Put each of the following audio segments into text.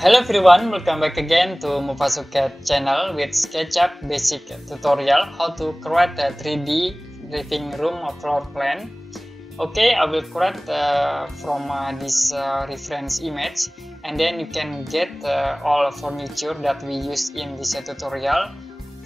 Hello everyone, welcome back again to Mufasuket channel with SketchUp basic tutorial how to create a 3D living room floor plan. Okay, I will create uh, from uh, this uh, reference image and then you can get uh, all furniture that we use in this tutorial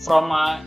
from uh,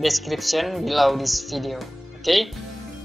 description below this video. Okay,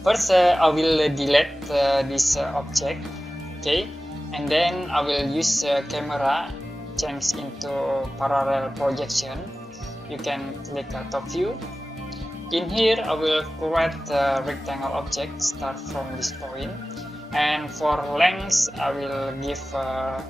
first uh, I will delete this object. Okay, and then I will use camera change into parallel projection. You can click a top view. In here I will create a rectangle object start from this point. And for length I will give uh,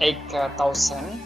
8000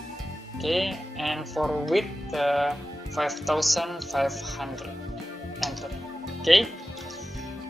okay and for width uh, 5500 enter. Okay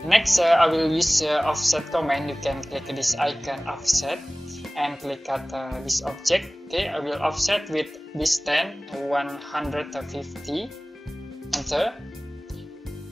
next uh, I will use uh, offset command. You can click this icon offset and click at uh, this object. Okay I will offset with distance 150 enter.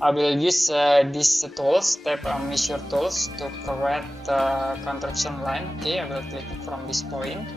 I will use uh, these tools step and measure tools to create uh, construction line. Okay I will click from this point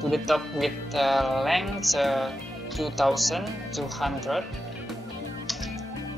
to the top with uh, length uh, 2200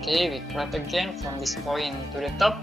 okay we create again from this point to the top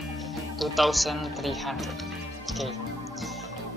2300 okay.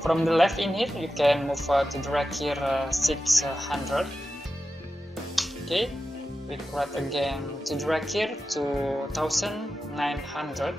From the left in here you can move uh, to drag here uh, 600 okay we create again to drag here to 1900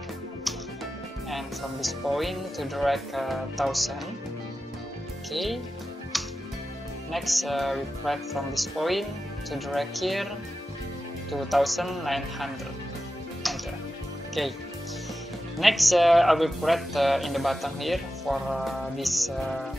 and from this point to drag uh, 1000 okay. Next uh, we create from this point to drag here to 1900 enter okay. Next uh, I will create uh, in the bottom here for uh, this uh,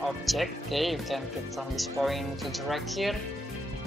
object. Okay you can click from this point to drag here.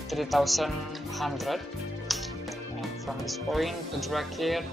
3100 and from this point to drag here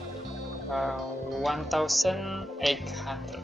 uh, 1800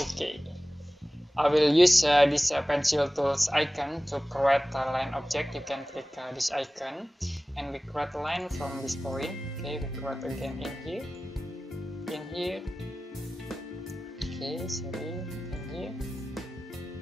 okay. I will use uh, this pencil tools icon to create a line object. You can click this icon and we create line from this point. Okay we create again in here. In here. Okay sorry. In here.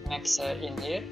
Next uh, in here.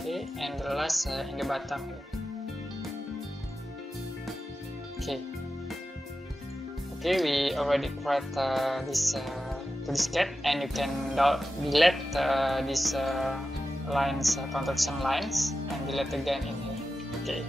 Okay and the last uh, in the bottom here. Okay. Okay we already create uh, this uh, this cat and you can delete uh, this uh, lines uh, construction lines and delete again in here okay.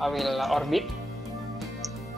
I will orbit.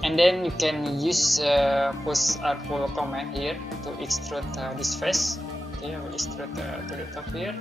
And then you can use uh, push or pull command here to extrude uh, this face. Okay we extrude uh, to the top here.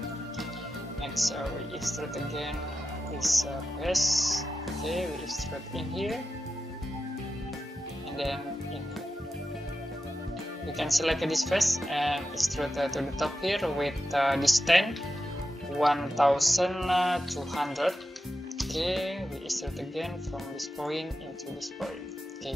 Next uh, we extrude again this uh, face. Okay we extrude in here. And then in you can select this face and extrude uh, to the top here with uh, distance 1200 okay we extrude again from this point into this point okay.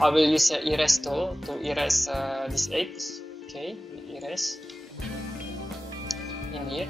I will use a erase tool to erase uh, this edge okay we erase. In here.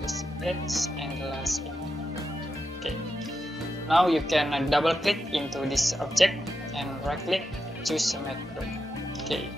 This edge and the last one. Okay. Now you can uh, double click into this object and right click choose a method. Okay.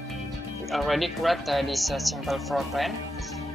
We already create uh, this uh, simple floor plan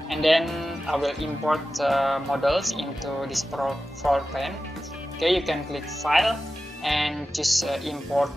and then I will import uh, models into this floor plan. Okay you can click file and choose uh, import.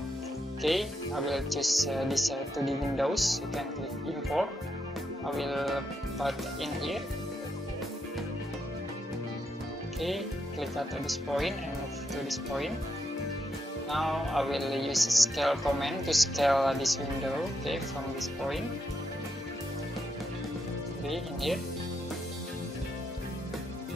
Okay I will choose uh, this uh, 2D windows. You can click import. I will put in here. Okay click at this point and move to this point. Now I will use scale command to scale this window okay from this point. Okay in here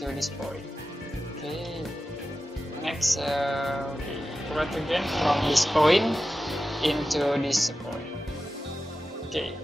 into this point. Okay. Next uh, right again from this point into this point. Okay.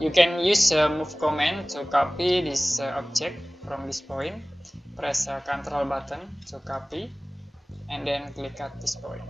You can use uh, move command to copy this uh, object from this point. Press uh, control button to copy and then click at this point.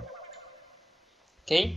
Okay.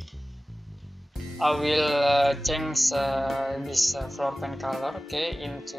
I will uh, change uh, this uh, floor plan color okay into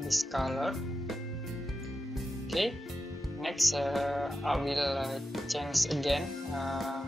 this color okay next uh, I will uh, change again uh,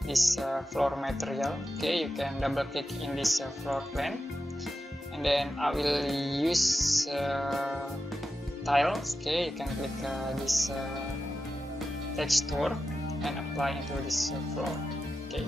this floor material. Okay you can double click in this floor plan. And then I will use uh, tiles. Okay you can click uh, this uh, texture and apply into this floor. Okay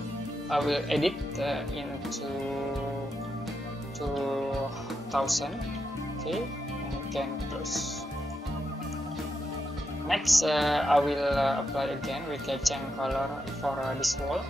I will edit uh, into 2000 okay and can close next uh, I will uh, apply again with change color for uh, this wall.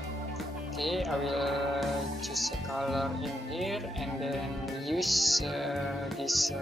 Okay I will choose a color in here and then use uh, this uh,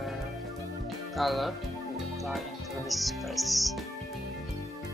color apply into this space.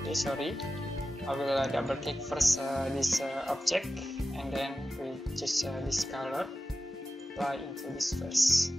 Okay sorry. I will uh, double click first uh, this uh, object and then we choose uh, this color apply into this face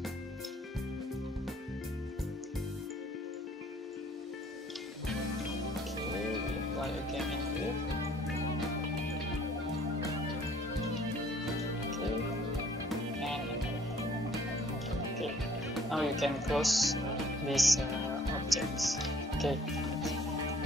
close uh, these uh, objects. Okay.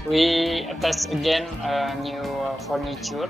We attach again a new uh, furniture.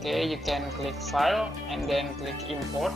Okay you can click file and then click import.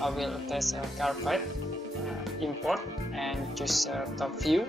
I will attach a carpet uh, import and choose uh, top view.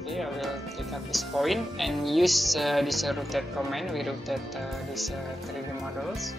Okay I will click at this point and use uh, this rotate command. We rotate these 3d uh, models.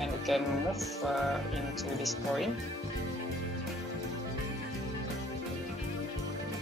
And you can move into this point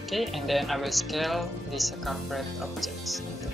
okay and then I will scale these carpet objects into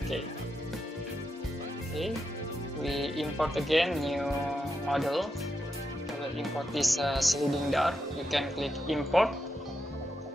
okay okay we import again new model. I will import this uh, sliding door. You can click import.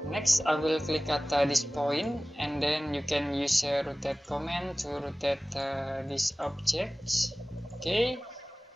Next I will click at uh, this point and then you can use a rotate command to rotate uh, these objects. Okay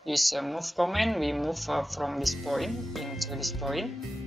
use a move command. We move uh, from this point into this point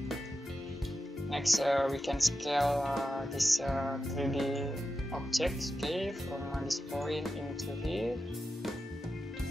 next uh, we can scale uh, this 3d object objects okay from uh, this point into here.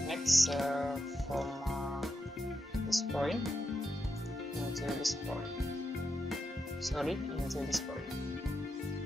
Next uh, from this point into this point. Sorry into this point.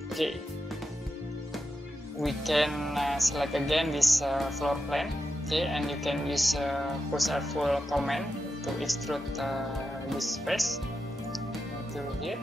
Okay. We can select again this floor plan okay and you can use push a full command to extrude this space into here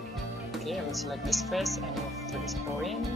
okay I will select this face and move to this point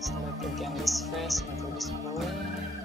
select again this face into this point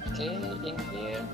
okay in here.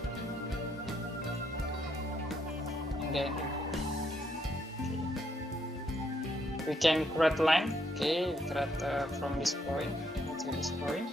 And then okay. we can create line. Okay create uh, from this point to this point.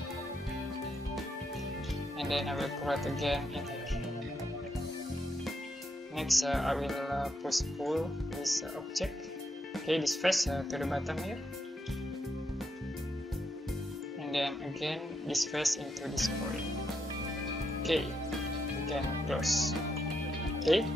And then I will create again in here next uh, I will uh, push pull this object. okay this face uh, to the bottom here. And then again this face into this point okay we can close. Okay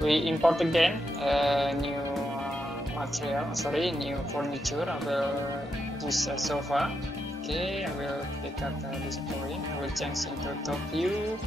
we import again uh, new uh, material sorry new furniture. I will use a sofa. Okay I will click at uh, this point. I will change into top view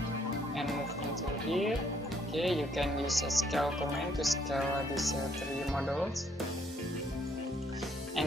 and move into here. Okay you can use a scale command to scale these uh, three models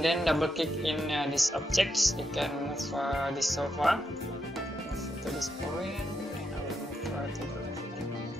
and then double click in uh, these objects. You can move uh, this sofa move to this point. And I will move uh, to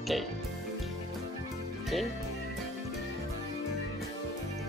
okay. Okay.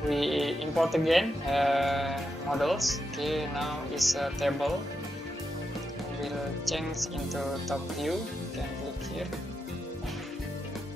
We import again uh, models. Okay now is a table. We'll change into top view. You can click here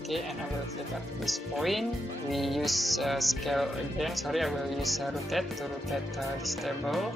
okay and I will click at this point. We use uh, scale again. Sorry I will use uh, rotate to rotate uh, this table.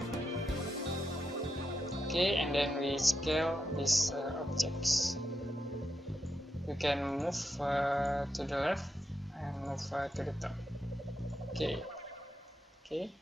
Okay and then we scale these uh, objects. You can move uh, to the left and move uh, to the top. Okay okay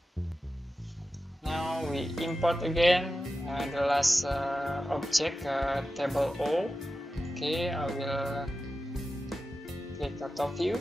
now we import again the last object table O. Okay I will the top view.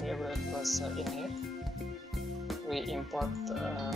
Variable uh, in here we import uh,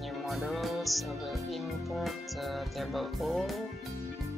new models I will import uh, table O.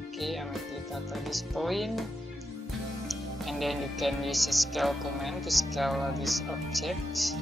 Okay I'm click at this point. And then you can use a scale command to scale uh, this object.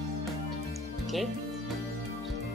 Okay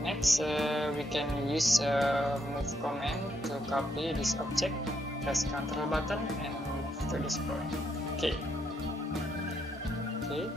next uh, we can use a move command to copy this object. Press ctrl button and move to this point okay okay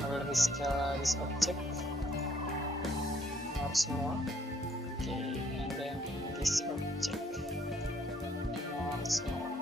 I will rescale this object more small okay and then this object more small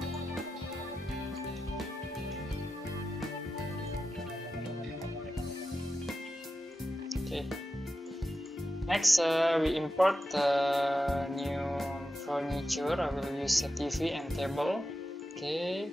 okay next uh, we import the new furniture. I will use a TV and table. Okay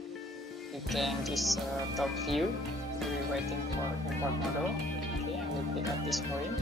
you can use uh, top view. We're waiting for import model. Okay I will pick up this point.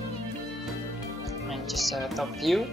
And just uh, top view.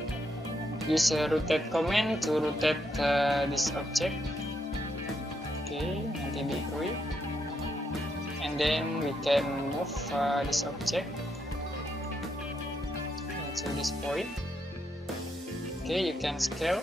Use a rotate command to rotate uh, this object. Okay nanti agree and then we can move uh, this object into this point. Okay you can scale.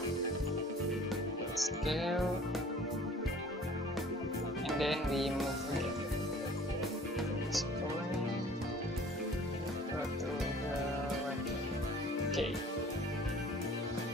Scale then we move to the okay.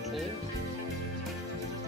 Okay.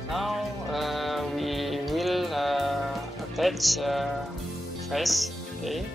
Now uh, we will uh, attach uh, face okay.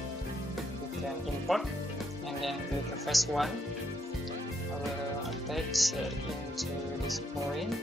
We can import and then click face one. I will attach uh, into this point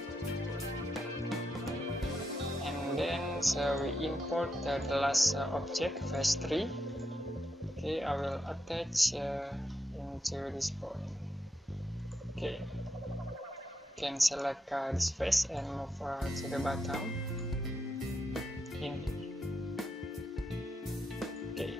so we import the last uh, object face 3 okay I will attach uh, into this point. Okay. Can select uh, this face and move uh, to the bottom. In. Okay.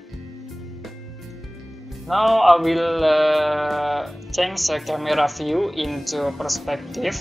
Now I will uh, change the camera view into perspective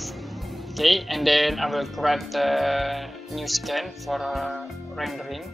okay and then I will create a new scan for uh, rendering.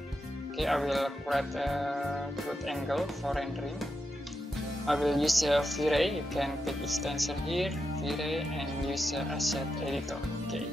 Okay I will create a good angle for rendering. I will use a V-Ray. You can pick extension here V-Ray and use a asset editor. Okay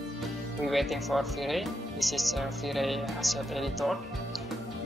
we waiting for V-Ray. This is a V-Ray asset editor.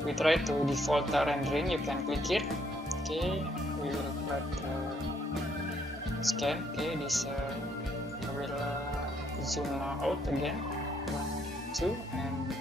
We try to default the rendering. You can click here. Okay we will create uh, scan. Okay this uh, I will uh, zoom out again. One two and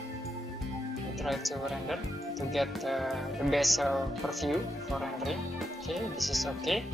we try to render to get uh, the best uh, preview for rendering. Okay this is okay.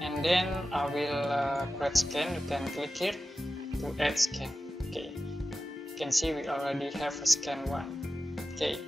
And then I will uh, create scan. You can click here to add scan. Okay you can see we already have a scan one. Okay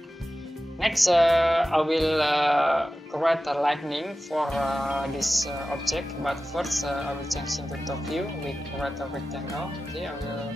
next uh, I will uh, create a lightning for uh, this uh, object but first uh, I will change into top view we create a rectangle okay I will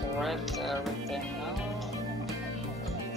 create a rectangle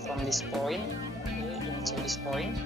from this point okay, into this point.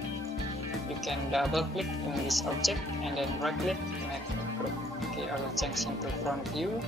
You can double click in this object and then right click make a group okay I will change into front view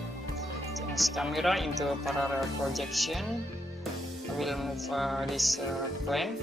change camera into parallel projection. I will move uh, this uh, plane.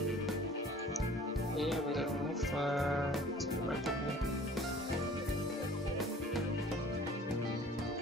Okay I will move uh, to the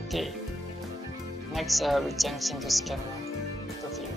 okay next uh, we change into scan to view.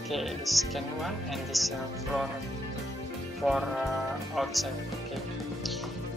Okay this scan one and this uh, floor for uh, outside. Okay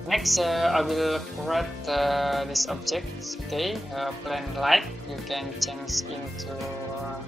next uh, I will create uh, this object okay uh, plane light. You can change into uh,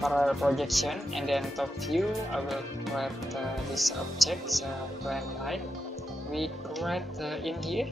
parallel projection and then top view. I will create uh, this object uh, plane light. We create uh, in here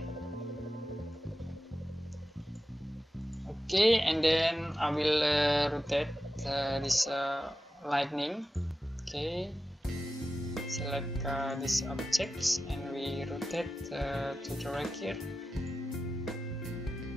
okay and then I will uh, rotate uh, this uh, lightning. Okay. Select uh, these objects and we rotate uh, to the right here.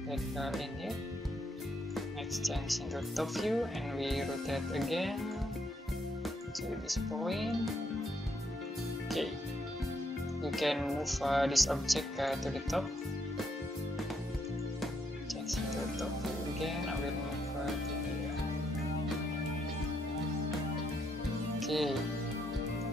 Like uh, in here. Next change into top view and we rotate again to this point. Okay. You can move uh, this object uh, to the top. Change into top view I will move uh, to here okay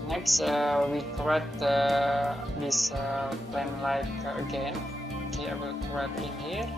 next uh, we create uh, this uh, plane like uh, again. Okay I will create in here.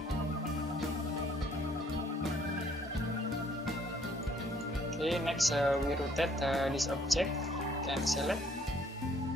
Okay next uh, we rotate uh, this object. Can select.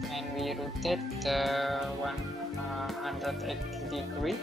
And we rotate uh, 180 degree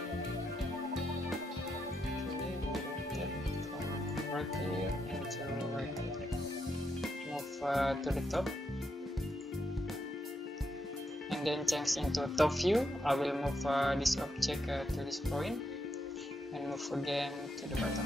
here right move uh, to the top. And then change into top view I will move uh, this object uh, to this point. And move again to the bottom.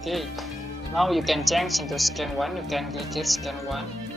Okay. Now you can change into scan 1 you can click here scan 1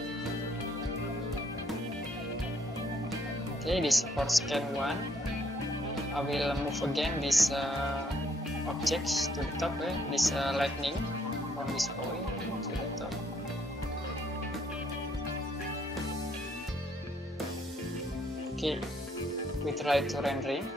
okay this for scan 1 I will move again this uh, objects to the top eh? this uh, lightning from this point to the top. Okay we try to rendering.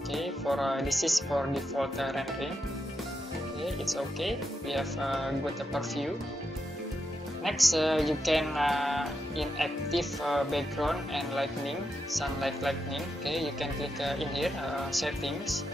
Okay for uh, this is for default uh, rendering. Okay it's okay. We have a good preview next uh, you can uh, inactive uh, background and lightning sunlight lightning. Okay you can click uh, in here uh, settings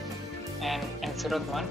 and environment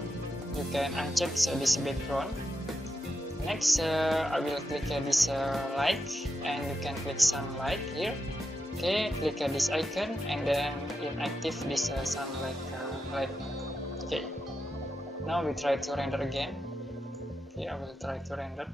you can uncheck this background next I will click this light and you can click sunlight here. Okay click uh, this icon and then inactive this uh, sunlight uh, light okay. Now we try to render again. Okay I will try to render.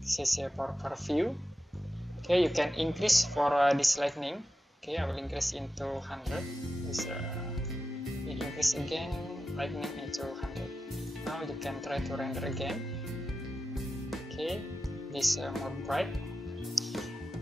This is a for view okay you can increase for uh, this lightning. Okay I will increase into 100 this uh, increase again lightning into 100 now you can try to render again. Okay this uh, more bright.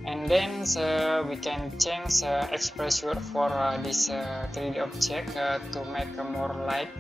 And then uh, we can change uh, exposure for uh, this 3d uh, object uh, to make more light.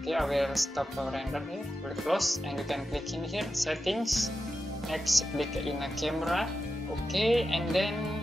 Okay i will stop render here will close and you can click in here settings next click in a camera. Okay and then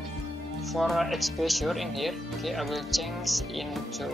for exposure in here okay i will change into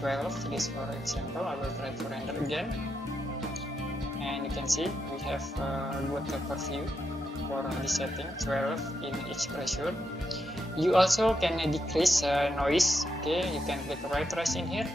12 this for example i will try to render again. And you can see we have uh, good preview for the setting 12 in each pressure. You also can decrease uh, noise okay you can click right trace in here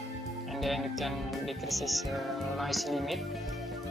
and then you can decrease this uh, noise limit.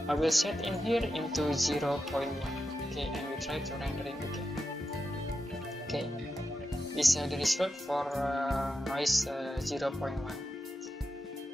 I will set in here into 0.1 okay and we try to rendering again. Okay is uh, the result for uh, noise uh, 0.1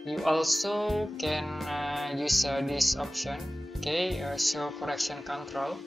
you also can uh, use this option okay show correction control.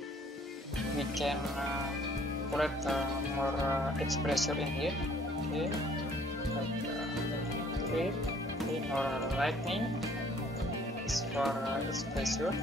We can uh, put uh, more uh, expression in here okay like uh, okay or lightning is for uh, expression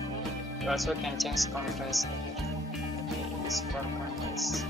you also can change contrast in here okay this for contrast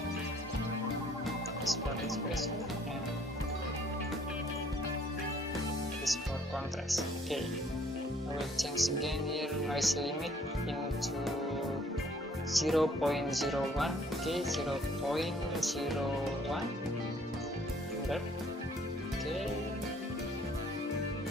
for expression and this for contrast okay I will change again here noise limit into 0.01 okay 0.01 okay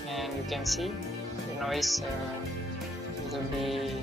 and you can see the noise uh, will be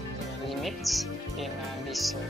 limits in uh, this uh,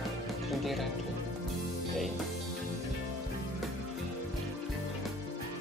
2D rendering okay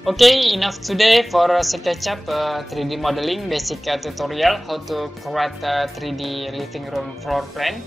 Okay, enough today for uh, SketchUp uh, 3D modeling basic uh, tutorial how to create a 3D living room floor plan.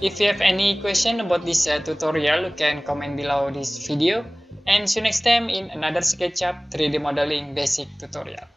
If you have any question about this uh, tutorial, you can comment below this video. And see you next time in another SketchUp 3D modeling basic tutorial.